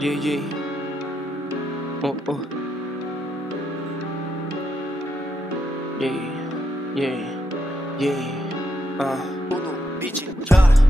Yeah. Oh, oh. Yeah, yeah, yeah. Ah.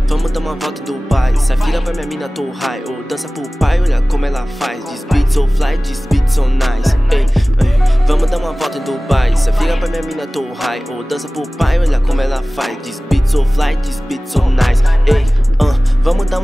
Vamos dar uma volta em Dubai Safira pra minha mina, tô high Ou dança pro pai, olha como ela faz This beat so fly, this beat so nice Ei, ei. Vamos dar uma volta em Dubai Safira pra minha mina, tô high Ou dança pro pai, olha como ela faz This beat so fly, this beat so nice Ei,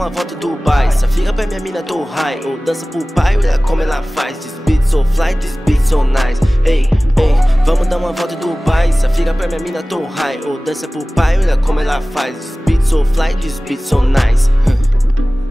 uma volta em Dubai. Safira pra minha mina, tô high. Ou dança pro pai, olha como ela faz. This beat so fly, this beat so nice. Ei, ei, vamos dar uma volta em Dubai. Safira pra minha mina, tô high. Ou dança pro pai, olha como ela faz. This beat so fly, this beat so nice.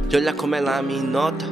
De olhar como ela me nota.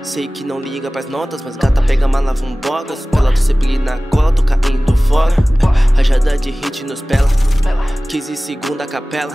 Sei que não liga pras notas Mas gata pega mala, vambora. Pela do sempre na cola, tô caindo fora. Rajada de hit nos pela. 15 segunda capela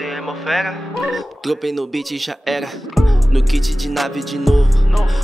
você é Dropei no beat e já era. No kit de nave de novo.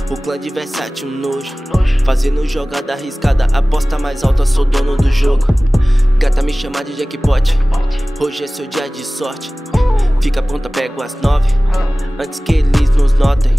O clã de versátil, um nojo. Fazendo jogada arriscada. Aposta mais alta, sou dono do jogo. Gata me chama de jackpot. Hoje é seu dia de sorte. Fica pronta, pego as nove. Antes que eles nos notem.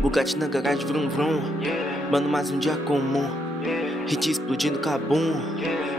Bugatti na garagem, vrum vrum. Mano, mais um dia comum. Hit explodindo cabum.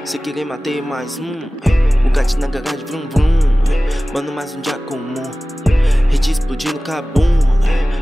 Se querer matei mais um. Bugatti na garagem, vrum vrum Mano, mais um dia comum. Hit explodindo cabum.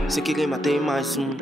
Se querer matei mais um.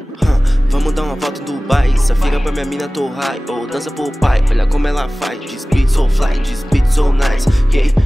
Vamos dar uma volta em Dubai. Safira pra minha mina, tô high. Ou dança pro pai, olha como ela faz. Beat so fly, this so nice. Yeah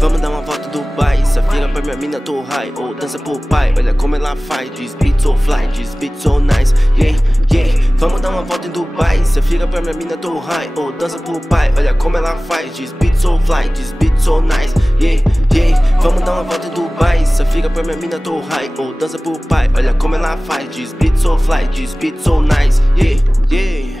minha mina, tô high Ou dança pro pai, olha como ela faz This beat so fly, this beat so nice. Yeah, yeah Vamos dar uma volta em Dubai. Safira pra minha mina, tô high Ou dança pro pai, olha como ela faz This beat so fly, this beat so nice. Yeah, yeah Vamos dar uma volta em Dubai. Safira pra minha mina, tô high Ou dança pro pai, olha como ela faz This beat so fly, this beat so nice. Yeah, yeah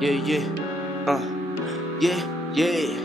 Yeah, yeah Uh, yeah, yeah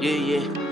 Yeah, yeah